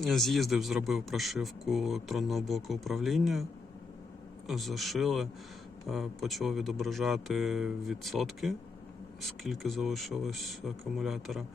З'їздив, зробив прошивку електронного блоку управління, зашили, почало відображати відсотки, скільки залишилось акумулятора.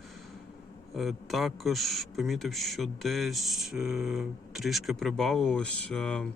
Е, Також помітив, що десь е, трішки прибавилося, е,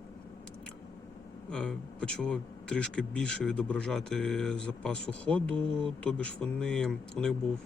почало трішки більше відображати запасу ходу, тобі ж вони, у них був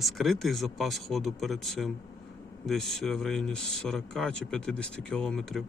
скритий запас ходу перед цим, десь в районі 40 чи 50 кілометрів.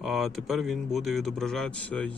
А тепер він буде відображатися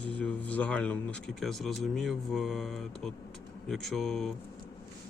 в загальному, наскільки я зрозумів. Е, От, якщо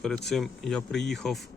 перед цим я приїхав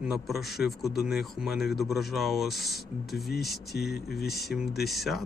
на прошивку до них, у мене відображалось 280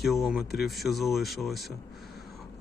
кілометрів, що залишилося.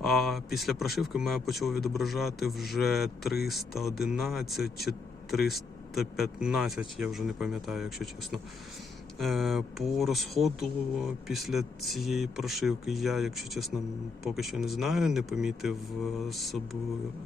А після прошивки мене почало відображати вже 311 чи 315, я вже не пам'ятаю, якщо чесно. Е, По розходу після цієї прошивки я, якщо чесно, поки що не знаю, не помітив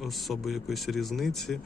особи, якоїсь різниці.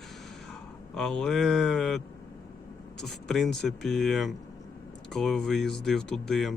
Але, в принципі, коли виїздив туди,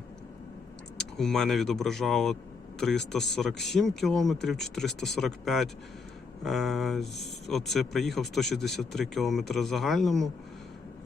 у мене відображало 347 кілометрів, 445. Е, з- Оце приїхав 163 кілометри загальному.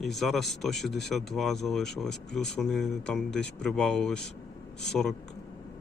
І зараз 162 залишилось. Плюс вони там десь прибавилось 40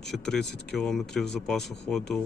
чи 30 кілометрів запасу ходу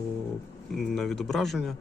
на відображення.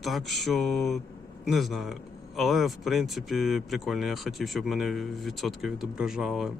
Так що не знаю. Але в принципі прикольно. Я хотів, щоб мене відсотки відображали.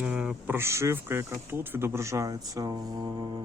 Е, Прошивка, яка тут відображається в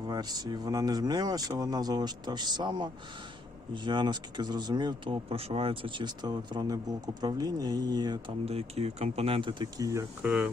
версії, вона не змінилася, вона залишиться та ж сама. Я наскільки зрозумів, то прошивається чисто електронний блок управління і там деякі компоненти, такі як е,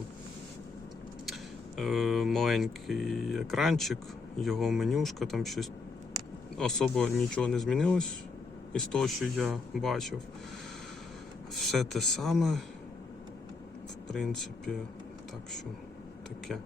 е, маленький екранчик, його менюшка, там щось особо нічого не змінилось із того, що я бачив. Все те саме, в принципі, так що таке.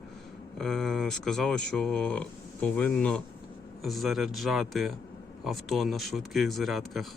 Е, сказали, що повинно заряджати авто на швидких зарядках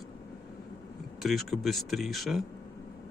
трішки швидше.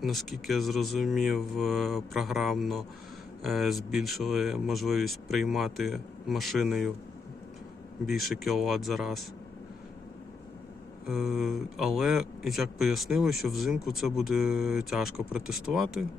Наскільки я зрозумів, е, програмно е, збільшили можливість приймати машиною більше кіловат за раз. Е, Але як пояснили, що взимку це буде тяжко протестувати.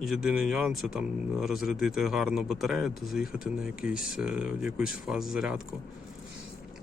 Єдиний нюанс це там розрядити гарну батарею, то заїхати на якийсь, якусь фаз зарядку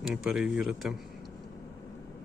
і перевірити.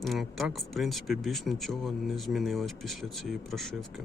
Ну, Так, в принципі, більш нічого не змінилось після цієї прошивки.